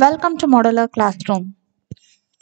Welcome to Modular Classroom.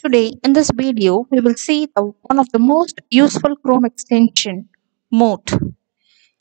Today in this video we will see the, one of the most useful Chrome extension, Mote.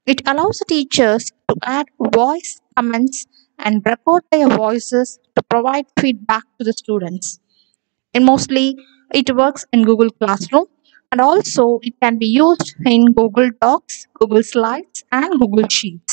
It allows teachers to add voice comments and record their voices to provide feedback to the students. And mostly it works in Google Classroom and also it can be used in Google Docs, Google Slides and Google Sheets.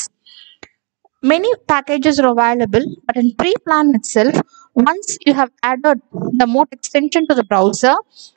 Many packages are available, but in pre-plan itself, once you have added the Mote extension to the browser,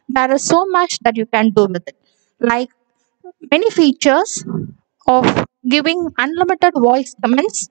there is so much that you can do with it. Like many features of giving unlimited voice comments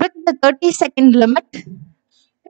with the 30 second limit.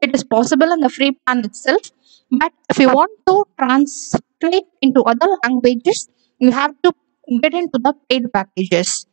It is possible in the free plan itself, but if you want to translate into other languages, you have to get into the paid packages.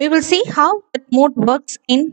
We will see how that Mote works in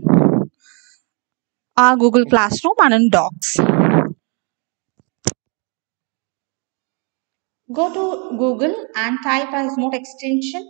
our Google Classroom and in Docs. Go to Google and type as Mote extension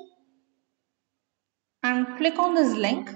and click on this link.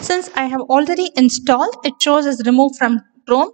Since I have already installed, it shows as remove from Chrome.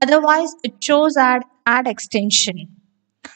Otherwise, it shows add add extension.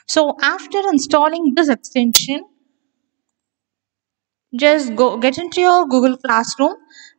So after installing this extension, just go get into your Google Classroom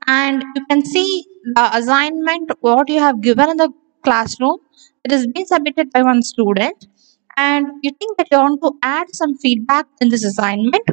and you can see the assignment what you have given in the classroom. It has been submitted by one student and you think that you want to add some feedback in this assignment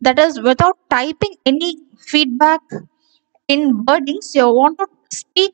that is without typing any feedback in wordings you want to speak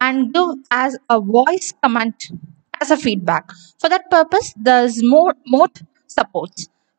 and give as a voice comment as a feedback. For that purpose there's more more support.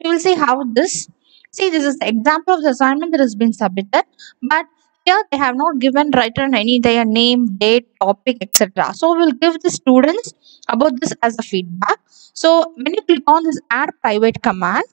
We will see how this see this is the example of the assignment that has been submitted but here they have not given written any their name date topic etc so we'll give the students about this as a feedback. So when you click on this add private command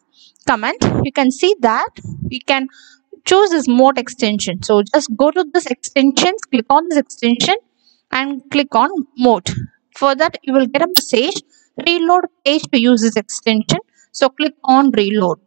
comment you can see that we can choose this Mote extension. So just go to this extension click on this extension and click on Mote for that you will get a message reload page to use this extension. So click on reload.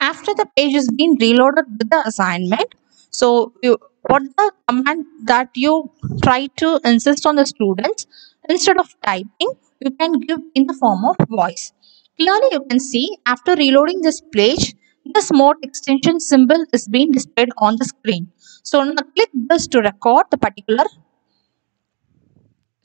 After the page has been reloaded with the assignment so you, what the command that you try to insist on the students instead of typing you can give in the form of voice. Clearly you can see after reloading this page this Mote extension symbol is being displayed on the screen. So now click this to record the particular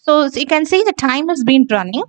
so, so you can see the time has been running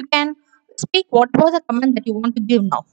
you can speak what was the comment that you want to give now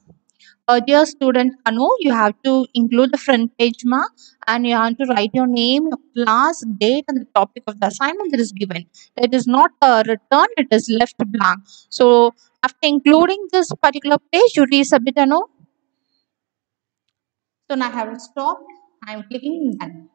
uh, dear student Anu, you have to include the front page ma and you have to write your name, your class, date, and the topic of the assignment that is given. It is not a return, it is left blank. So after including this particular page, you resubmit Anu. So now I have stopped. I am clicking done.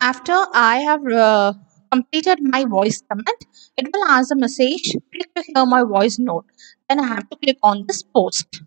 After I have uh, completed my voice comment, it will ask a message, click to hear my voice note. Then I have to click on this post.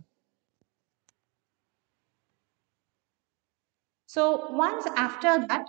So once after that,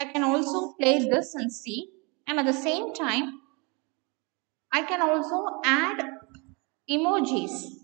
I can also play this and see. And at the same time, I can also add emojis.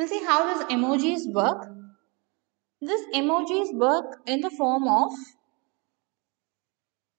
We'll see how does emojis work. This emojis work in the form of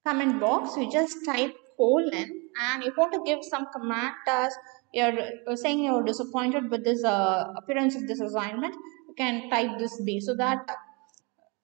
comment box. You just type colon and if you want to give some command as you're saying you're disappointed with this uh, appearance of this assignment. You can type this B so that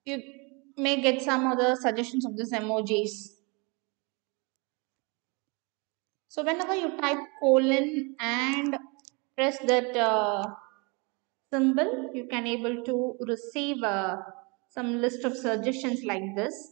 you may get some other suggestions of this emojis. So whenever you type colon and press that uh, symbol, you can able to receive uh, some list of suggestions like this.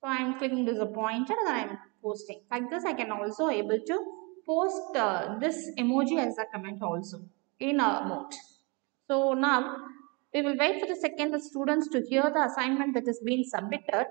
So I am clicking this disappointed and I am posting. Like this I can also able to post uh, this emoji as a comment also in a Mote. So now we will wait for the second the students to hear the assignment that is being submitted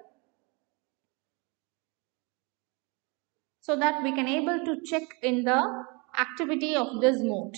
so that we can able to check in the activity of this Mote.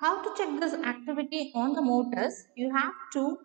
How to check this activity on the motors? You have to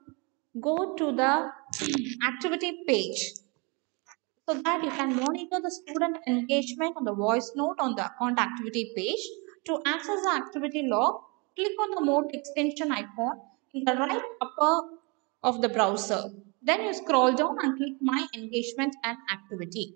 go to the activity page so that you can monitor the student engagement on the voice note on the account activity page. To access the activity log, click on the Mote extension icon in the right upper of the browser. Then you scroll down and click my engagement and activity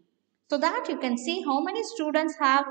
so that you can see how many students have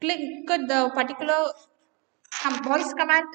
clicked the particular voice command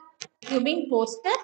you being posted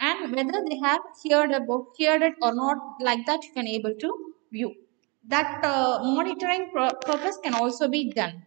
and whether they have heard about heard it or not like that you can able to view. That uh, monitoring purpose can also be done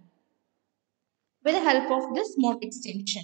with the help of this Mote extension.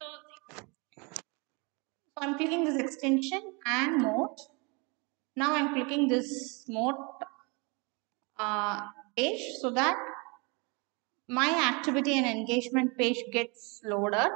So i'm clicking this extension and Mote. Now i'm clicking this Mote uh, page so that my activity and engagement page gets loaded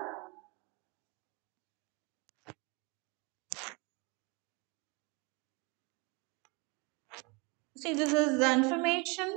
see this is the information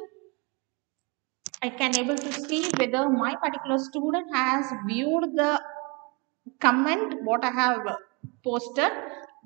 I can able to see whether my particular student has viewed the comment what I have posted.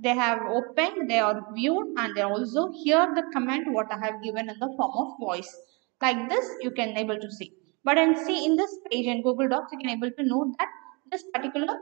They have opened, they are viewed and they also hear the comment what I have given in the form of voice. Like this you can able to see. But and see in this page in Google Docs you can able to know that this particular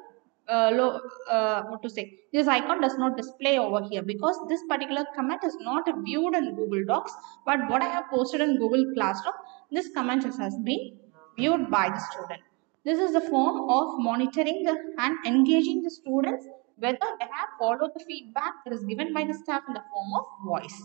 uh, low, uh, what to say this icon does not display over here because this particular comment is not viewed in Google Docs but what I have posted in Google Classroom this comment has been viewed by the student. This is the form of monitoring the, and engaging the students whether they have followed the feedback that is given by the staff in the form of voice.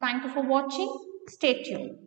Thank you for watching. Stay tuned.